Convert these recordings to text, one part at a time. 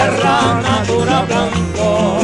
tierra natura blanco.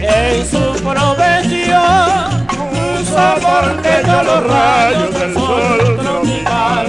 En su profesión, un soporte de los rayos del sol tropical.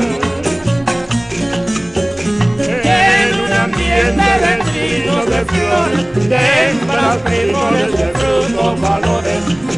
En un ambiente de trinos de flores, de hembras, de frutos, valores.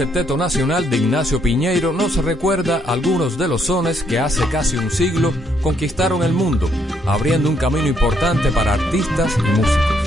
Septeto Nacional de Ignacio Piñeiro nos recuerda algunos de los sones que hace casi un siglo conquistaron el mundo, abriendo un camino importante para artistas y músicos.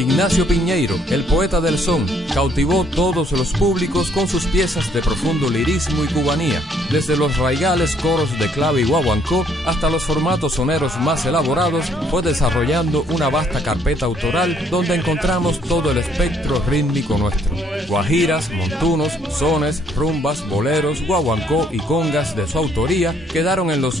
Piñeiro, el poeta del son, cautivó todos los públicos con sus piezas de profundo lirismo y cubanía, desde los raigales coros de clave y guaguancó hasta los formatos soneros más elaborados, fue desarrollando una vasta carpeta autoral donde encontramos todo el espectro rítmico nuestro. Guajiras, montunos, sones, rumbas, boleros, guaguancó y congas de su autoría quedaron en los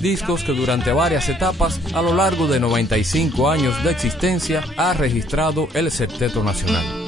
discos que durante varias etapas a lo largo de 95 años de existencia ha registrado el Septeto Nacional.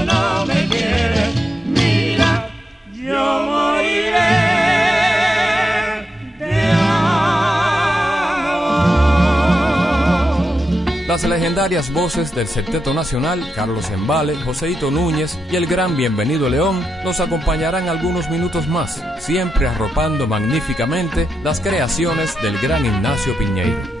Legendarias voces del Septeto Nacional, Carlos Embale, Joseito Núñez y el gran Bienvenido León nos acompañarán algunos minutos más, siempre arropando magníficamente las creaciones del gran Ignacio Piñeiro.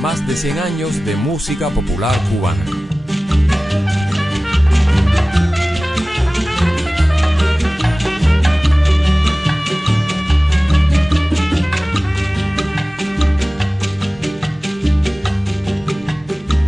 Más de 100 años de música popular cubana.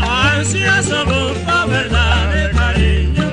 Ansioso por verdad de cariño,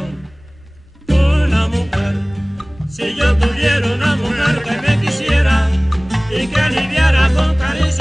una mujer. Si yo tuviera una mujer que me quisiera y que aliviara con cariño.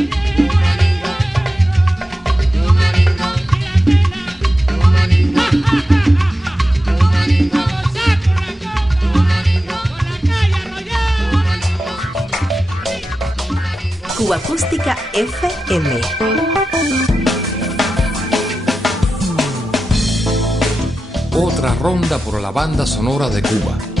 Ronda por la banda sonora de Cuba.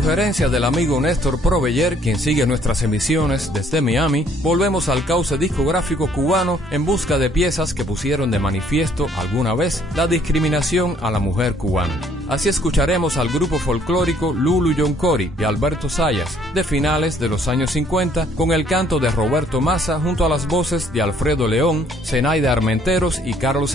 Sugerencia del amigo Néstor Proveyer, quien sigue nuestras emisiones desde Miami, volvemos al cauce discográfico cubano en busca de piezas que pusieron de manifiesto alguna vez la discriminación a la mujer cubana. Así escucharemos al grupo folclórico Lulu Yoncori y Alberto Sayas, de finales de los años 50, con el canto de Roberto Massa junto a las voces de Alfredo León, Zenaida Armenteros y Carlos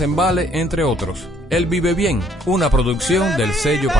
Embale, entre otros. Él vive bien, una producción del sello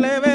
Panar.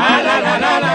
Ay,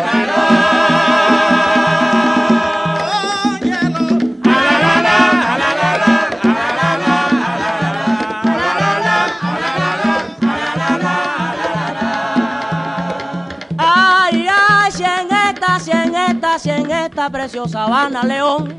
en esta, preciosa Habana León,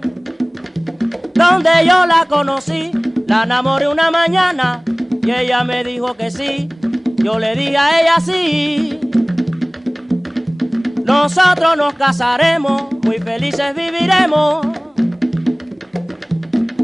donde yo la conocí, la enamoré una mañana y ella me dijo que sí, yo le dije a ella sí. Nosotros nos casaremos, muy felices viviremos.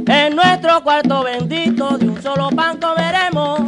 En nuestro cuarto bendito de un solo pan comeremos.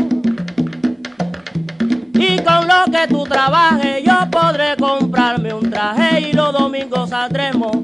Que tú trabajes yo podré comprarme un traje y los domingos saldremos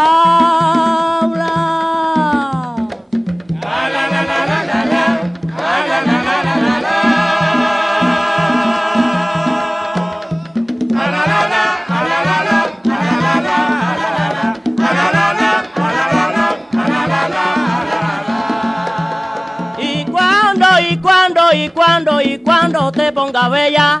y cuando, y cuando, te ponga bella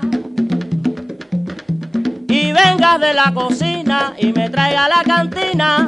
y vengas de la cocina y me traiga la cantina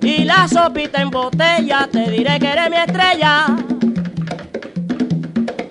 y la sopita en botella, te diré que eres mi estrella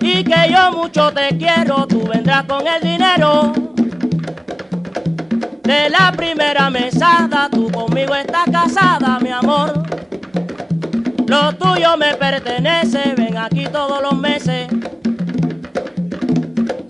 y que yo mucho te quiero, tú vendrás con el dinero. De la primera mesada, tú conmigo estás casada, mi amor. Lo tuyo me pertenece, ven aquí todos los meses.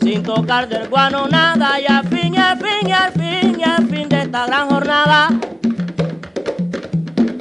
Sin tocar del guano nada, y al fin, al fin, y al fin, y al fin de esta gran jornada.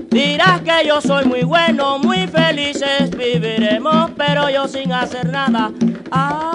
Dirás que yo soy muy bueno, muy felices viviremos, pero yo sin hacer nada. Habla.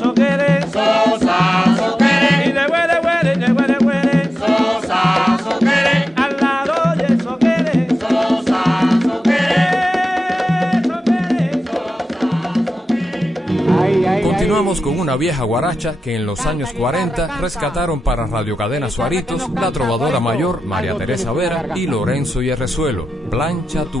Una vieja guaracha que en los años 40 rescataron para Radio Cadena Suaritos la trovadora mayor María Teresa Vera y Lorenzo Yerrezuelo, Plancha Tú.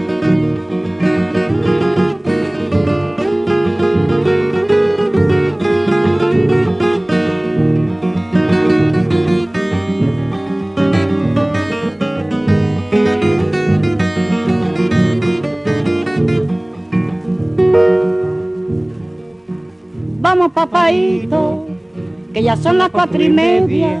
Son las cuatro y media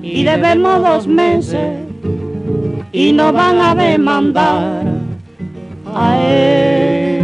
y debemos dos meses y nos van a demandar. Ae,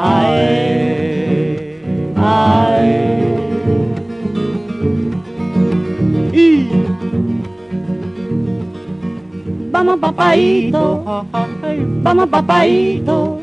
ae, ae. Y vamos papaito, vamos papaito,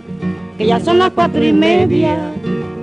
que ya son las cuatro y media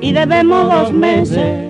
y debemos dos meses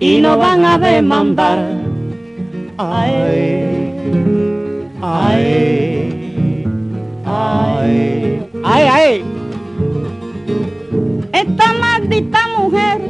y no van a demandar. Ay, ay, ay, ay, ay. Esta maldita mujer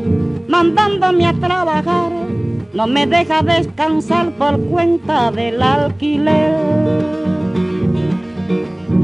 mandándome a trabajar no me deja descansar por cuenta del alquiler.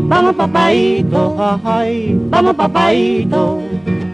Vamos papaito, vamos papaito,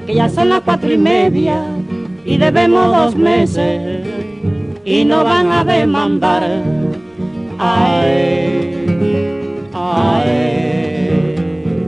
que ya son las cuatro y media y debemos dos meses y no van a demandar. Ay, ay,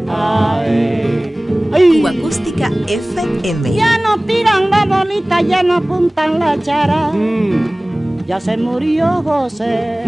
ay. ay. Cuba Acústica FM. Ya no tiran la bolita, ya no apuntan la chara. Mm. Ya se murió José.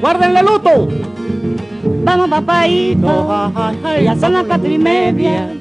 ¡Guárdenle luto! Vamos papaito, ya son las cuatro y media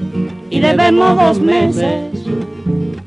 y debemos dos meses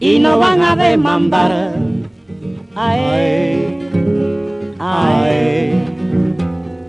y no van a demandar. Ay, ay,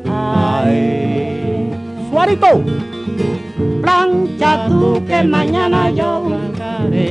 ay. ¡Suarito! Plancha tú que mañana yo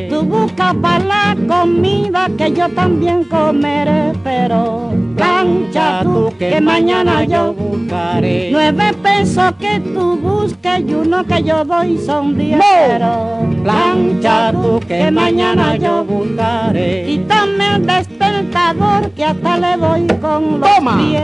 Tú busca para la comida que yo también comeré, pero plancha tú que mañana yo buscaré. Nueve pesos que tú busques y uno que yo doy son diez, No. plancha tú que mañana yo buscaré. Quítame el despertador que hasta le doy con los Toma. pies.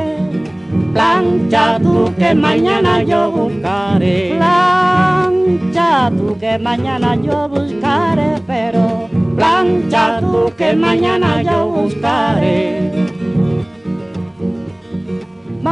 Plancha tú que mañana yo buscaré. Plancha tú que mañana yo buscaré, pero plancha tú que mañana yo buscaré.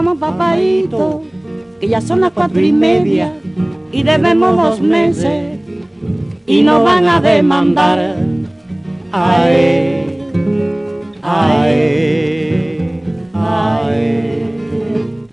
Vamos papaito, que ya son las cuatro y media y debemos dos meses y no van a demandar. Ay, ay, ay.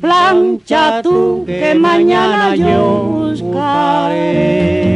Plancha tú que mañana yo buscaré.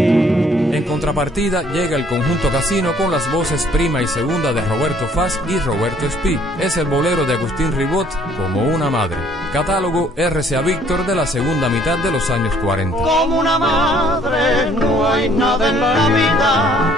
Contrapartida llega el conjunto casino con las voces prima y segunda de Roberto Faz y Roberto Espí. Es el bolero de Agustín Ribot, Como una madre. Catálogo RCA Víctor de la segunda mitad de los años 40. Como una madre no hay nada en la vida,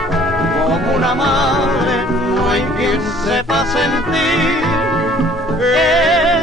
como una madre no hay quien sepa sentir.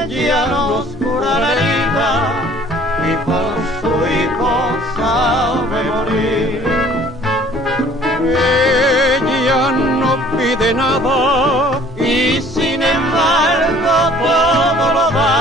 Ella nos cura la herida y por su hijo sabe morir. Pide nada y sin embargo todo lo da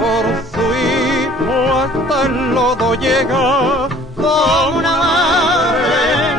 por su hijo hasta el lodo llega. Como una madre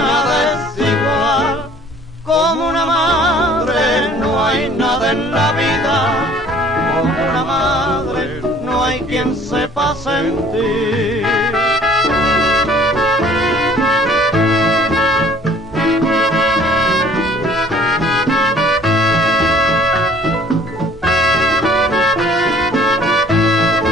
nada es igual, como una madre no hay nada en la vida, como una madre no hay quien sepa sentir.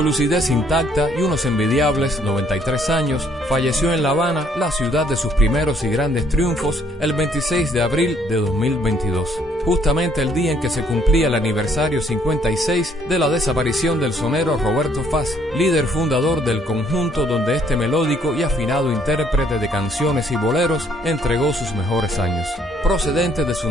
Su lucidez intacta y unos envidiables 93 años, falleció en La Habana, la ciudad de sus primeros y grandes triunfos, el 26 de abril de 2022, justamente el día en que se cumplía el aniversario 56 de la desaparición del sonero Roberto Faz, líder fundador del conjunto donde este melódico y afinado intérprete de canciones y boleros entregó sus mejores años. Procedente de su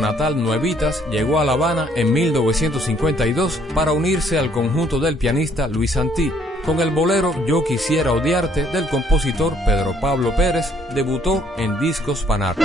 natal Nuevitas, llegó a La Habana en 1952 para unirse al conjunto del pianista Luis Santí. Con el bolero Yo quisiera odiarte del compositor Pedro Pablo Pérez, debutó en Discos Panar.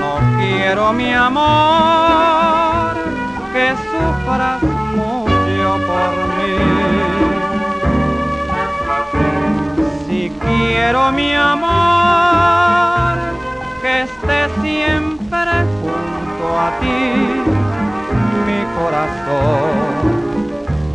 No quiero mi amor que sufras mucho por mí. Si quiero mi amor que esté siempre junto a ti, mi corazón.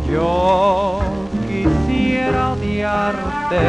Yo quisiera odiarte,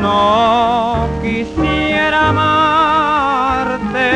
no quisiera amarte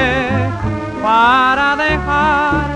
para dejar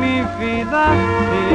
mi vida así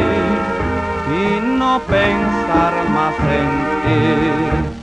y no pensar más en ti.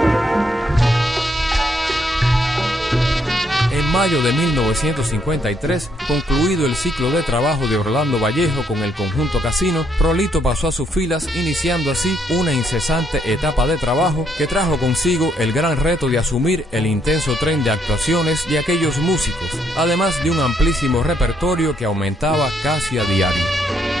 De 1953, concluido el ciclo de trabajo de Orlando Vallejo con el conjunto Casino, Prolito pasó a sus filas, iniciando así una incesante etapa de trabajo que trajo consigo el gran reto de asumir el intenso tren de actuaciones de aquellos músicos, además de un amplísimo repertorio que aumentaba casi a diario.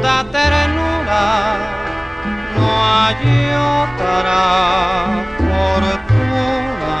Ternura. No hay otra fortuna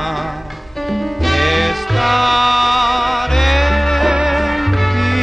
que estar en ti.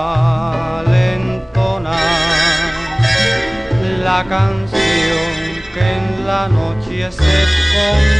Al entonar la canción que en la noche se esconde,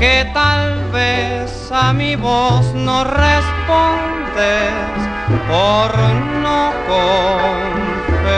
que tal vez a mi voz no respondes por no confesarme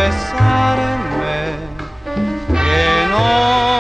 que no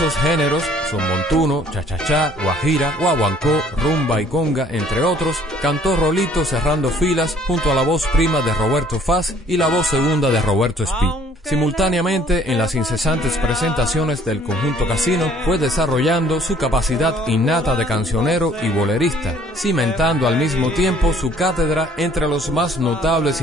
Numerosos géneros son montuno, cha-cha-cha, guajira, guaguancó, rumba y conga, entre otros, cantó Rolito cerrando filas junto a la voz prima de Roberto Faz y la voz segunda de Roberto Espí. Simultáneamente, en las incesantes presentaciones del conjunto Casino, fue desarrollando su capacidad innata de cancionero y bolerista, cimentando al mismo tiempo su cátedra entre los más notables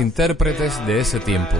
intérpretes de ese tiempo.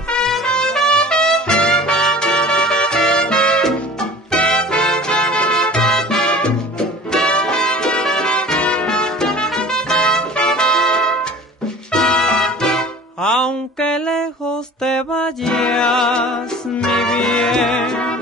Vayas, mi bien,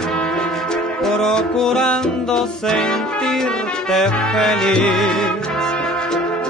procurando sentirte feliz,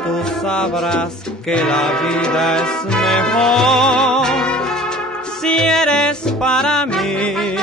tú sabrás que la vida es mejor si eres para mí.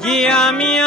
Ya mi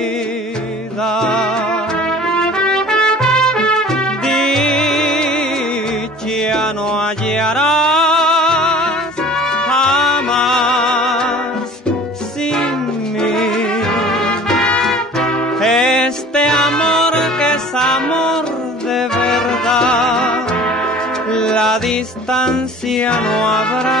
la distancia no habrá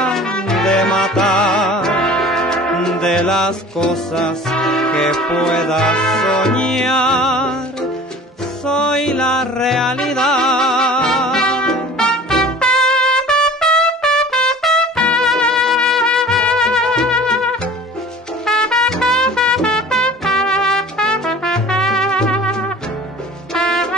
de matar de las cosas que puedas soñar. Soy la realidad.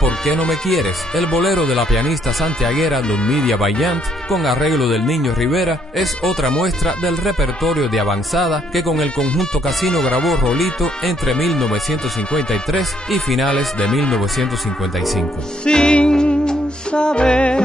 Por qué no me quieres. El bolero de la pianista santiaguera Ludmilla Bayant, con arreglo del Niño Rivera, es otra muestra del repertorio de avanzada que con el conjunto Casino grabó Rolito entre 1953 y finales de 1955. Sin saber,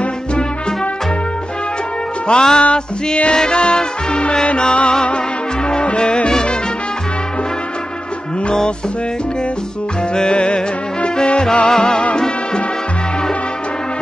a ciegas me enamoré. No sé qué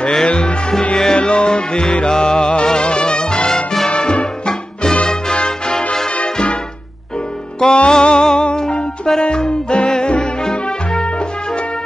el cielo dirá. Comprender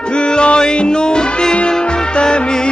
lo inútil de mi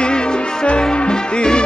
sentir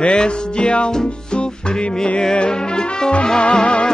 es ya un sufrimiento más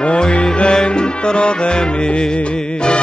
muy dentro de mí.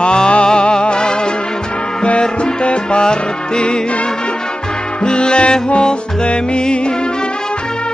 Al verte partir. Lejos de mí,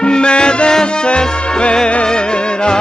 me desespera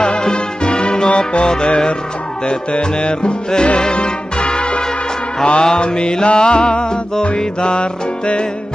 no poder detenerte a mi lado y darte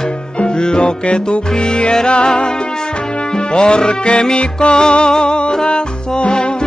lo que tú quieras, porque mi corazón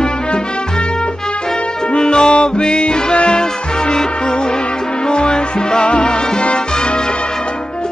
no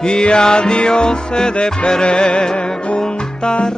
Y a Dios he de preguntar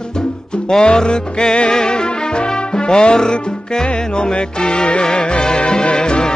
por qué, por qué no me quieres.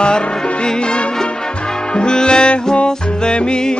Partir lejos de mí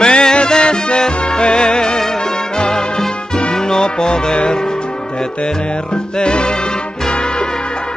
me desespera no poder detenerte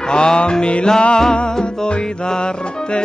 a mi lado y darte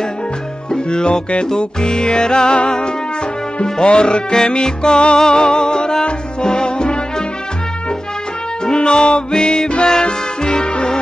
lo que tú quieras porque mi corazón no vives si tú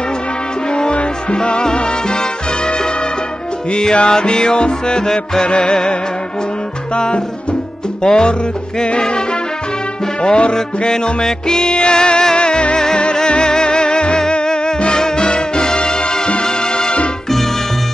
no estás. Y a Dios he de preguntar por qué, por qué no me quieres.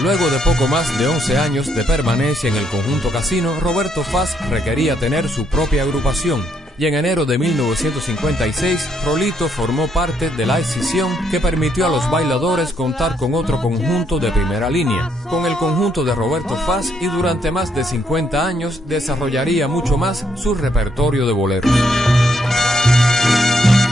Luego de poco más de 11 años de permanencia en el conjunto casino, Roberto Faz requería tener su propia agrupación. Y en enero de 1956, Rolito formó parte de la escisión que permitió a los bailadores contar con otro conjunto de primera línea. Con el conjunto de Roberto Faz y durante más de 50 años desarrollaría mucho más su repertorio de boleros.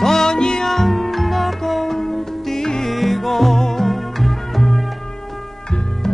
Soñando contigo,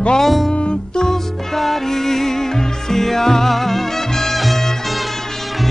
con tus caricias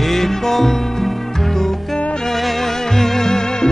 y con tu querer.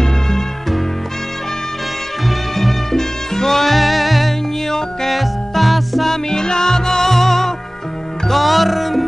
Sueño que estás a mi lado, dormida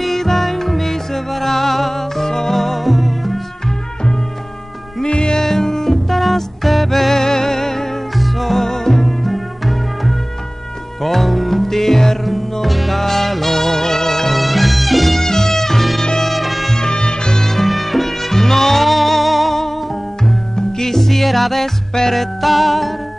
quisiera despertar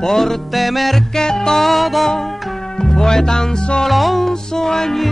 por temer que todo fue tan solo un sueño.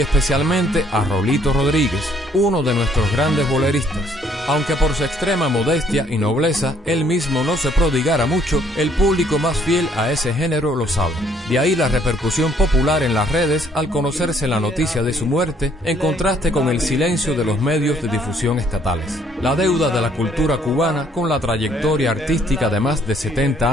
Especialmente a Rolito Rodríguez, uno de nuestros grandes boleristas. Aunque por su extrema modestia y nobleza él mismo no se prodigara mucho, el público más fiel a ese género lo sabe. De ahí la repercusión popular en las redes al conocerse la noticia de su muerte, en contraste con el silencio de los medios de difusión estatales. La deuda de la cultura cubana con la trayectoria artística de más de 70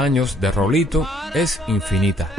años de Rolito es infinita.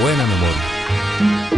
Buena memoria.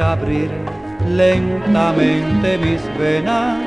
Abrir lentamente mis venas,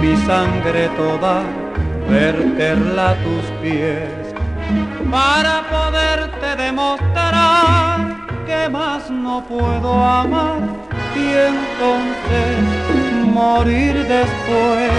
mi sangre toda, verterla a tus pies, para poderte demostrar que más no puedo amar y entonces morir después.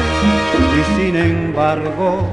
Y sin embargo,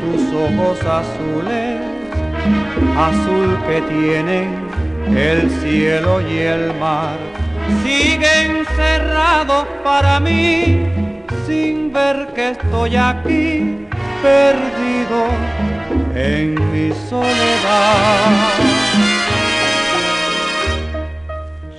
tus ojos azules, azul que tienen el cielo y el mar siguen cerrados para mí sin ver que estoy aquí perdido en mi soledad.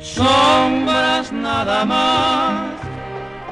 Sombras nada más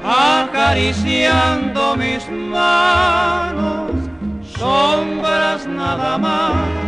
acariciando mis manos, sombras nada más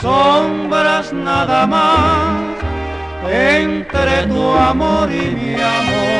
sombras nada más entre tu amor y mi amor.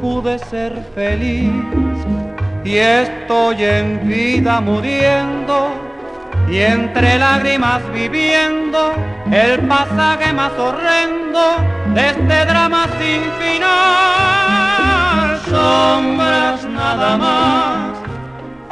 Pude ser feliz y estoy en vida muriendo y entre lágrimas viviendo el pasaje más horrendo de este drama sin final. Sombras nada más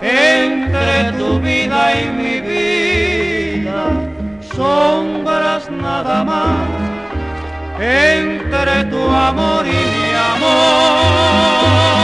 entre tu vida y mi vida, sombras nada más entre tu amor y mi amor.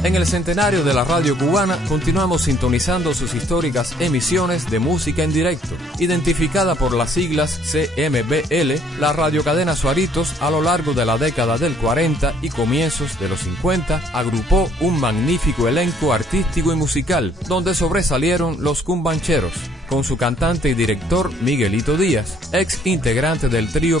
En el centenario de la radio cubana continuamos sintonizando sus históricas emisiones de música en directo. Identificada por las siglas CMBL, la radiocadena Suaritos a lo largo de la década del 40 y comienzos de los 50 agrupó un magnífico elenco artístico y musical, donde sobresalieron los cumbancheros, con su cantante y director Miguelito Díaz, ex integrante del trío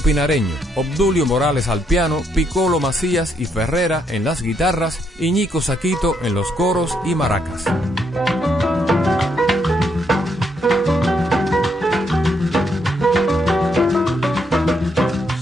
pinareño, Obdulio Morales al piano, Piccolo Macías y Ferrera en las guitarras y Ñico Saquito en los coros y maracas.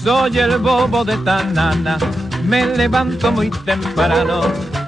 Soy el bobo de Tanana, me levanto muy temprano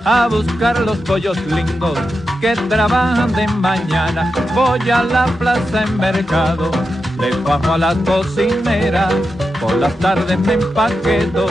a buscar los pollos lindos que trabajan de mañana. Voy a la plaza en mercado, le bajo a la cocinera, por las tardes me empaqueto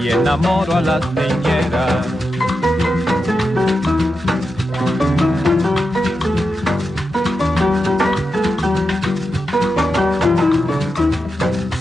y enamoro a las niñeras.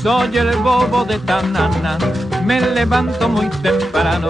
Soy el bobo de Tanana, me levanto muy temprano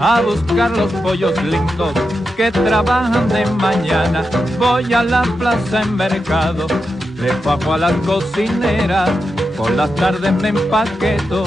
a buscar los pollos lindos que trabajan de mañana. Voy a la plaza en mercado, le fajo a las cocineras, por las tardes me empaqueto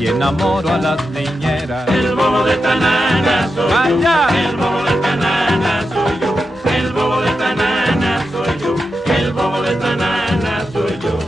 y enamoro a las niñeras. El bobo de tanana soy yo, el bobo de tanana soy yo, el bobo de tanana soy yo, el bobo de tanana soy yo.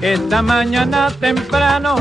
Esta mañana temprano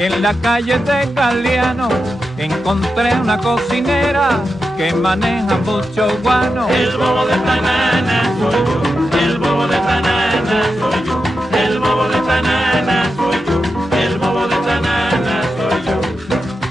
en la calle de Galeano, encontré una cocinera que maneja mucho guano. El bobo de banana soy yo, el bobo de banana soy yo, el bobo de banana soy yo, el bobo de banana soy yo.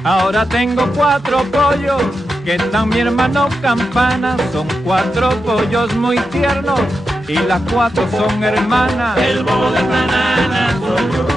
Ahora tengo cuatro pollos que están mi hermano campana. Son cuatro pollos muy tiernos y las cuatro son hermanas. El bobo de banana soy yo,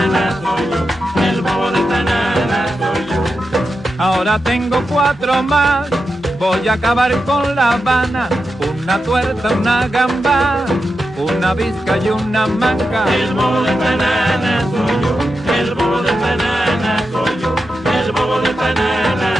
banana soy yo, el bobo de banana soy yo. Ahora tengo cuatro más, voy a acabar con la Habana. Una tuerta, una gamba, una visca y una manga. El bobo de banana soy yo, el bobo de banana soy yo, el bobo de banana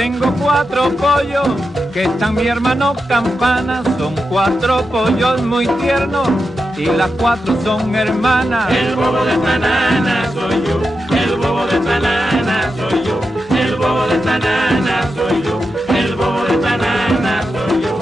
tengo cuatro pollos que están mi hermano campana. Son cuatro pollos muy tiernos y las cuatro son hermanas. El bobo de banana soy yo, el bobo de banana soy yo, el bobo de banana soy yo, el bobo de banana soy yo.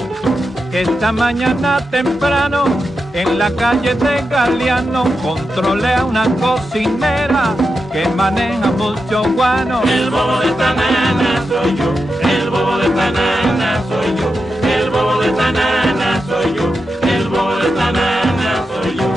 Esta mañana temprano en la calle de Galeano controlé a una cocinera que maneja mucho guano. El bobo de banana soy yo, el bobo de banana soy yo, el bobo de banana soy yo, el bobo de banana soy yo.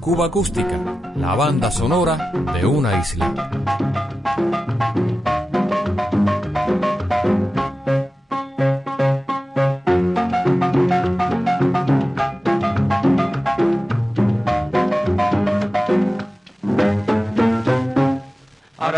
Cuba Acústica, la banda sonora de una isla.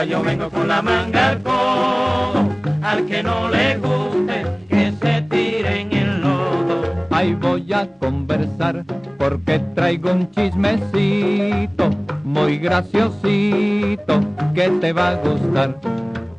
Yo vengo con la manga al codo, al que no le guste, que se tire en el lodo. Ahí voy a conversar porque traigo un chismecito muy graciosito que te va a gustar.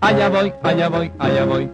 Allá voy, allá voy, allá voy.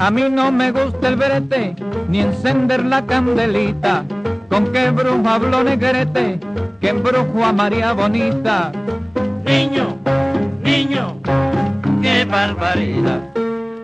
A mí no me gusta el brete ni encender la candelita. Con qué brujo habló negrete que embrujo a María Bonita. Niño, niño, qué barbaridad.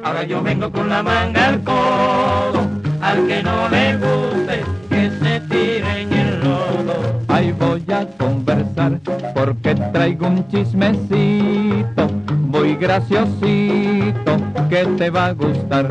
Ahora yo vengo con la manga al codo, al que no le guste, que se tire en el lodo. Ahí voy a conversar porque traigo un chismecito muy graciosito que te va a gustar.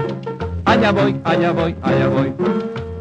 Allá voy, allá voy, allá voy.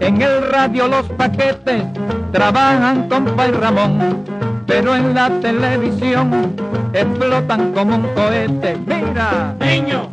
En el radio los paquetes trabajan con Pay Ramón, pero en la televisión explotan como un cohete. Mira, Niño,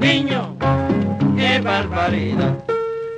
niño, qué barbaridad.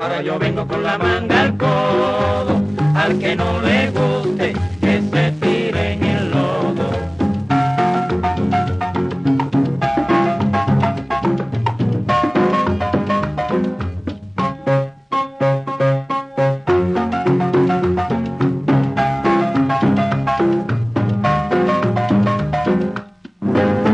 Ahora yo vengo con la manga al codo, al que no le guste,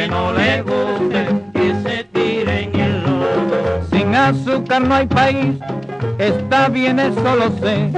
que no le guste, que se tire en el lodo. sin azúcar no hay país, está bien eso lo sé,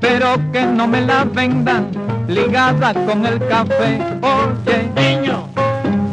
pero que no me la vendan ligada con el café. Oye, Niño,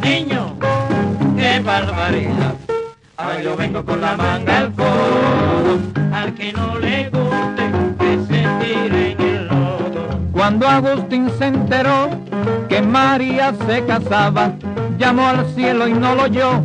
niño, qué barbaridad. Ahora yo vengo con la manga al codo, al que no le guste, que se tire en el lodo. Cuando Agustín se enteró que María se casaba, llamó al cielo y no lo oyó,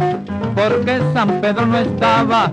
porque San Pedro no estaba.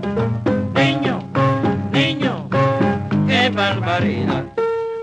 Niño, niño, qué barbaridad.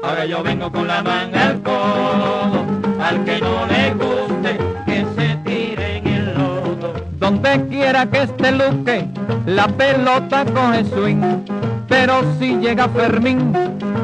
Ahora yo vengo con la manga al codo, al que no le guste, que donde quiera que esté Luque, la pelota coge swing. Pero si llega Fermín,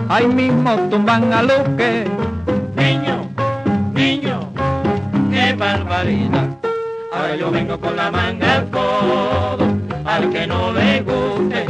ahí mismo tumban a Luque. Niño, niño, qué barbaridad. Yo vengo con la manga al codo, al que no le guste,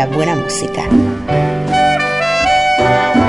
la buena música.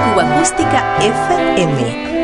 Cuba Acústica FM.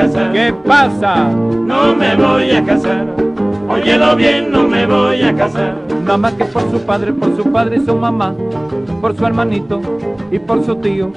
A casar, ¿Qué pasa? no me voy a casar. Óyelo bien, no me voy a casar. Nada más que por su padre, por su padre y su mamá, por su hermanito y por su tío,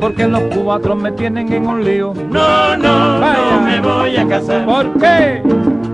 porque los cuatro me tienen en un lío. No, no, Vaya. no me voy a casar, ¿Por qué?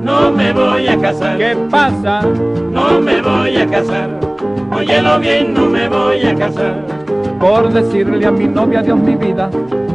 no me voy a casar, ¿Qué pasa? no me voy a casar. Óyelo bien, no me voy a casar. Por decirle a mi novia, Dios mi vida,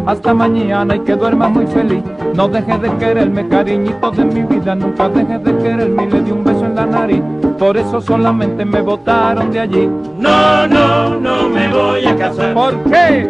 hasta mañana y que duerma muy feliz. No dejes de quererme, cariñito de mi vida, nunca dejes de quererme y le di un beso en la nariz. Por eso solamente me botaron de allí. No, no, no me voy a casar, ¿Por qué?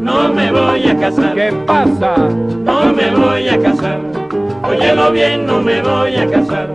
no me voy a casar, ¿Qué pasa? no me voy a casar. Óyelo bien, no me voy a casar.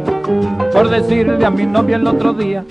Por decirle a mi novia el otro día,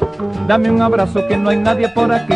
dame un abrazo que no hay nadie por aquí.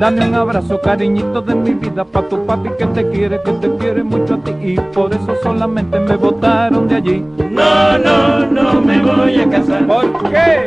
Dame un abrazo, cariñito de mi vida, pa' tu papi que te quiere, que te quiere mucho a ti. Y por eso solamente me botaron de allí. No, no, no me voy a casar, ¿Por qué?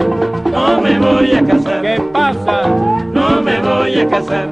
no me voy a casar, ¿Qué pasa? no me voy a casar.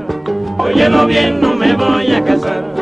Óyelo bien, no me voy a casar.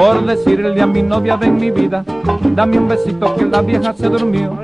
Por decirle a mi novia ven mi vida, dame un besito que la vieja se durmió.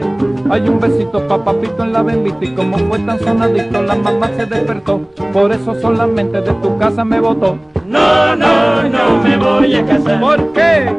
Hay un besito pa' papito en la bendita y como fue tan sonadito la mamá se despertó. Por eso solamente de tu casa me botó. No, no, no me voy a casar, ¿Por qué?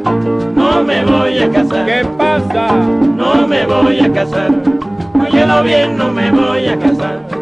no me voy a casar, ¿Qué pasa? no me voy a casar. Óyelo bien, no me voy a casar.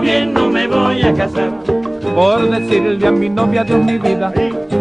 Bien, no me voy a casar. Por decirle a mi novia Dios mi vida,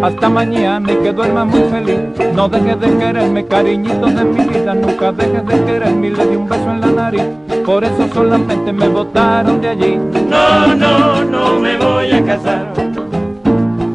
hasta mañana y que duerma muy feliz. No dejes de quererme, cariñito de mi vida, nunca dejes de quererme y le di un beso en la nariz. Por eso solamente me botaron de allí. No, no, no me voy a casar.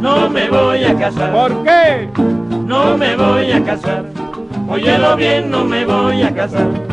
No me voy a casar. ¿Por qué? No me voy a casar. Óyelo bien, no me voy a casar.